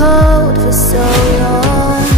cold for so long.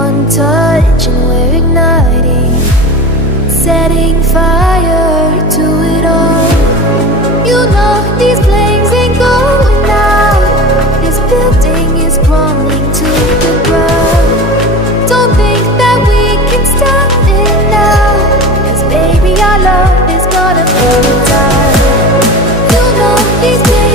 One touch and we're igniting Setting fire to it all. You know these places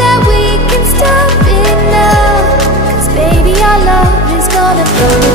that we can stop it now. Cause baby our love is gonna flow